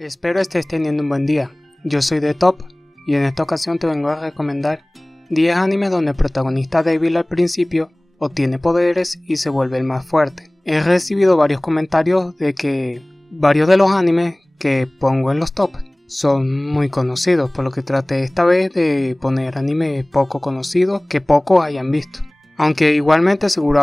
Espero estés teniendo un buen día. Yo soy de Top y en esta ocasión te vengo a recomendar 10 animes donde el protagonista débil al principio obtiene poderes y se vuelve el más fuerte. He recibido varios comentarios de que varios de los animes que pongo en los top son muy conocidos, por lo que traté esta vez de poner animes poco conocidos que pocos hayan visto. Aunque igualmente seguro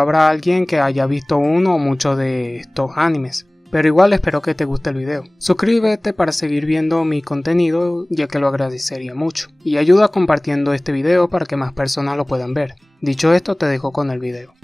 habrá alguien que haya visto uno o muchos de estos animes pero igual espero que te guste el video. Suscríbete para seguir viendo mi contenido ya que lo agradecería mucho. Y ayuda compartiendo este video para que más personas lo puedan ver. Dicho esto te dejo con el video.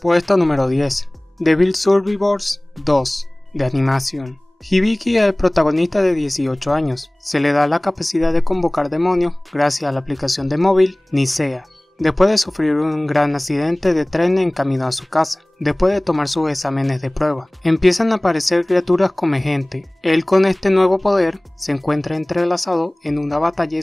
Puesto número 10. Devil Survivors 2 de animación. Hibiki es el protagonista de 18 años. Se le da la capacidad de convocar demonios gracias a la aplicación de móvil Nisea. Después de sufrir un gran accidente de tren en camino a su casa, después de tomar sus exámenes de prueba, empiezan a aparecer criaturas como gente. Él con este nuevo poder se encuentra entrelazado en una batalla de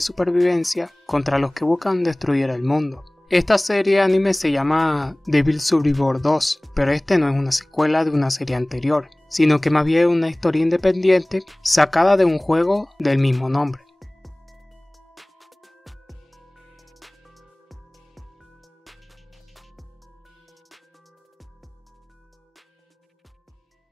supervivencia contra los que buscan destruir el mundo. Esta serie anime se llama Devil Survivor 2, pero este no es una secuela de una serie anterior, sino que más bien una historia independiente sacada de un juego del mismo nombre.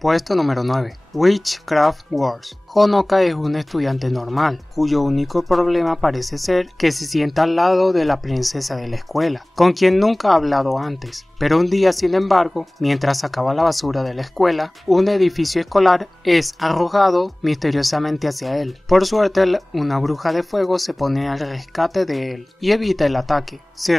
Puesto número 9. Witchcraft Wars. Honoka es un estudiante normal, cuyo único problema parece ser que se sienta al lado de la princesa de la escuela, con quien nunca ha hablado antes. Pero un día, sin embargo, mientras sacaba la basura de la escuela, un edificio escolar es arrojado misteriosamente hacia él. Por suerte, una bruja de fuego se pone al rescate de él y evita el ataque. Se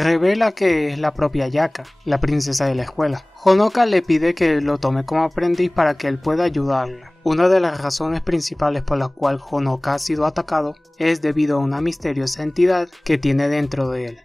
revela que es la propia Yaka, la princesa de la escuela. Honoka le pide que lo tome como aprendiz para que él pueda ayudarla. Una de las razones principales por la cual Honoka ha sido atacado es debido a una misteriosa entidad que tiene dentro de él.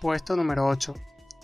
Puesto número 8.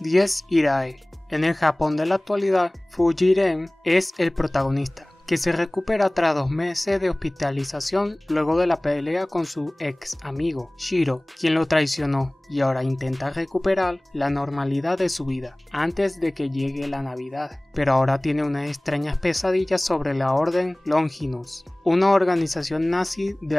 10 Irae. En el Japón de la actualidad, Fujiren es el protagonista que se recupera tras dos meses de hospitalización luego de la pelea con su ex amigo, Shiro, quien lo traicionó y ahora intenta recuperar la normalidad de su vida antes de que llegue la Navidad. Pero ahora tiene unas extrañas pesadillas sobre la Orden Longinus, una organización nazi de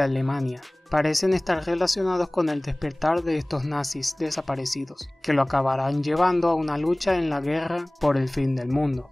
Alemania. Parecen estar relacionados con el despertar de estos nazis desaparecidos, que lo acabarán llevando a una lucha en la guerra por el fin del mundo.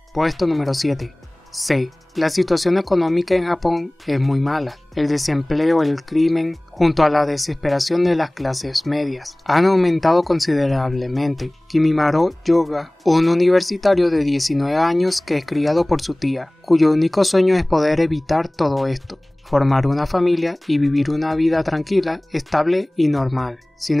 Puesto número 7. C. La situación económica en Japón es muy mala. El desempleo, el crimen, junto a la desesperación de las clases medias, han aumentado considerablemente. Kimimaro Yoga, un universitario de 19 años que es criado por su tía, cuyo único sueño es poder evitar todo esto formar una familia y vivir una vida tranquila, estable y normal. Sin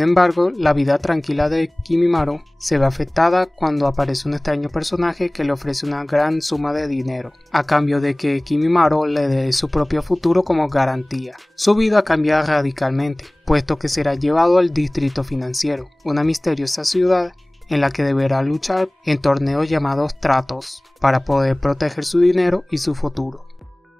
embargo, la vida tranquila de Kimimaro se ve afectada cuando aparece un extraño personaje que le ofrece una gran suma de dinero, a cambio de que Kimimaro le dé su propio futuro como garantía. Su vida cambia radicalmente, puesto que será llevado al distrito financiero, una misteriosa ciudad en la que deberá luchar en torneos llamados tratos para poder proteger su dinero y su futuro.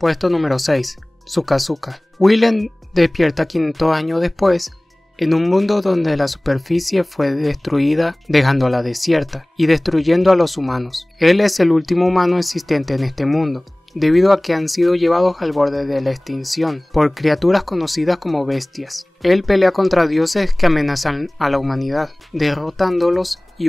Puesto número 6. Sukazuka. Willem despierta 500 años después en un mundo donde la superficie fue destruida dejándola desierta y destruyendo a los humanos. Él es el último humano existente en este mundo debido a que han sido llevados al borde de la extinción por criaturas conocidas como bestias. Él pelea contra dioses que amenazan a la humanidad, derrotándolos y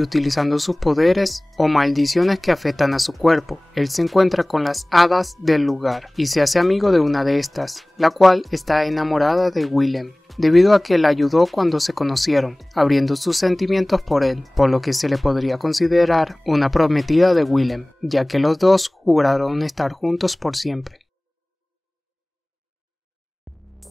utilizando sus poderes o maldiciones que afectan a su cuerpo. Él se encuentra con las hadas del lugar y se hace amigo de una de estas, la cual está enamorada de Willem debido a que la ayudó cuando se conocieron, abriendo sus sentimientos por él, por lo que se le podría considerar una prometida de Willem, ya que los dos juraron estar juntos por siempre.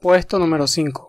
Puesto número 5.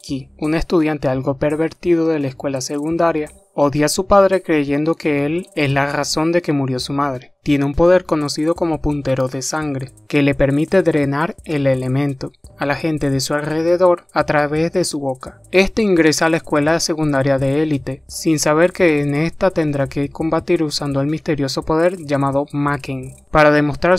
Ki, un estudiante algo pervertido de la escuela secundaria, odia a su padre creyendo que él es la razón de que murió su madre. Tiene un poder conocido como puntero de sangre, que le permite drenar el elemento a la gente de su alrededor a través de su boca. Este ingresa a la escuela secundaria de élite, sin saber que en esta tendrá que combatir usando el misterioso poder llamado Maken, para demostrar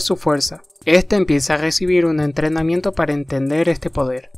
su fuerza. Este empieza a recibir un entrenamiento para entender este poder.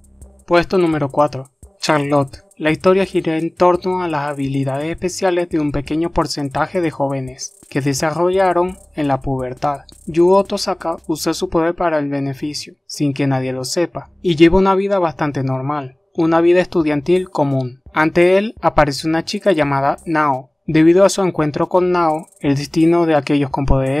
Puesto número 4. Charlotte. La historia gira en torno a las habilidades especiales de un pequeño porcentaje de jóvenes que desarrollaron en la pubertad. Yuo Tosaka usa su poder para el beneficio, sin que nadie lo sepa, y lleva una vida bastante normal, una vida estudiantil común. Ante él aparece una chica llamada Nao. Debido a su encuentro con Nao, el destino de aquellos con poderes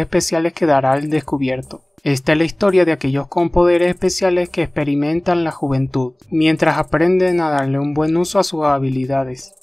especiales quedará al descubierto. Esta es la historia de aquellos con poderes especiales que experimentan la juventud, mientras aprenden a darle un buen uso a sus habilidades.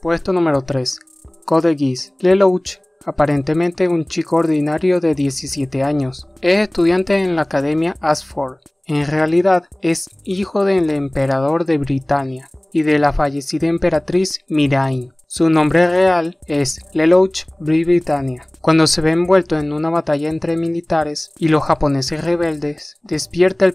Puesto número 3. Code Geass. Lelouch aparentemente un chico ordinario de 17 años. Es estudiante en la Academia Asford. En realidad es hijo del emperador de Britania y de la fallecida emperatriz Mirain. Su nombre real es Lelouch Britannia. Cuando se ve envuelto en una batalla entre militares y los japoneses rebeldes, despierta el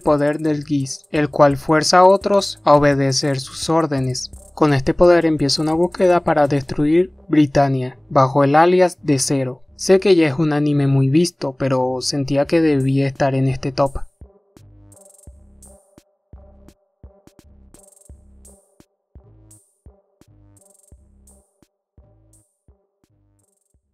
poder del Gis, el cual fuerza a otros a obedecer sus órdenes. Con este poder empieza una búsqueda para destruir Britannia, bajo el alias de Zero. Sé que ya es un anime muy visto, pero sentía que debía estar en este top.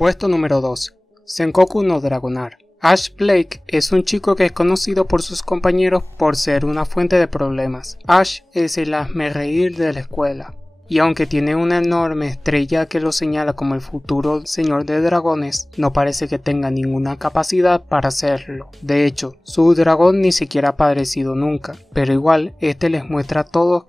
Puesto número 2. Senkoku no Dragonar. Ash Blake es un chico que es conocido por sus compañeros por ser una fuente de problemas. Ash es el reír de la escuela. Y aunque tiene una enorme estrella que lo señala como el futuro señor de dragones, no parece que tenga ninguna capacidad para hacerlo. De hecho, su dragón ni siquiera ha aparecido nunca, pero igual este les muestra a todos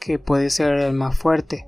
que puede ser el más fuerte,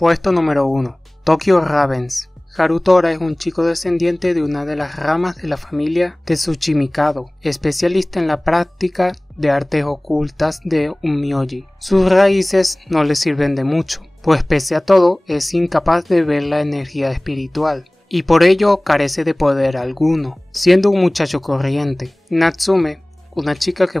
Puesto número 1. Tokyo Ravens. Harutora es un chico descendiente de una de las ramas de la familia de Tsuchimikado, especialista en la práctica de artes ocultas de un. Sus raíces no le sirven de mucho, pues pese a todo es incapaz de ver la energía espiritual y por ello carece de poder alguno, siendo un muchacho corriente. Natsume, una chica que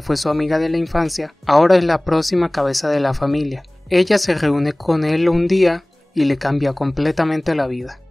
fue su amiga de la infancia, ahora es la próxima cabeza de la familia. Ella se reúne con él un día y le cambia completamente la vida.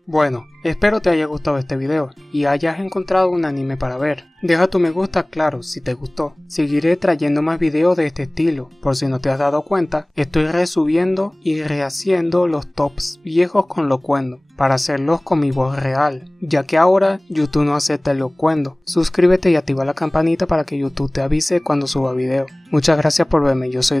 Bueno, espero te haya gustado este video y hayas encontrado un anime para ver. Deja tu me gusta claro si te gustó. Seguiré trayendo más videos de este estilo. Por si no te has dado cuenta, estoy resubiendo y rehaciendo los tops viejos con locuendo para hacerlos con mi voz real, ya que ahora YouTube no acepta el locuendo. Suscríbete y activa la campanita para que YouTube te avise cuando suba video. Muchas gracias por verme, yo soy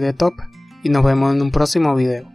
de Top y nos vemos en un próximo video.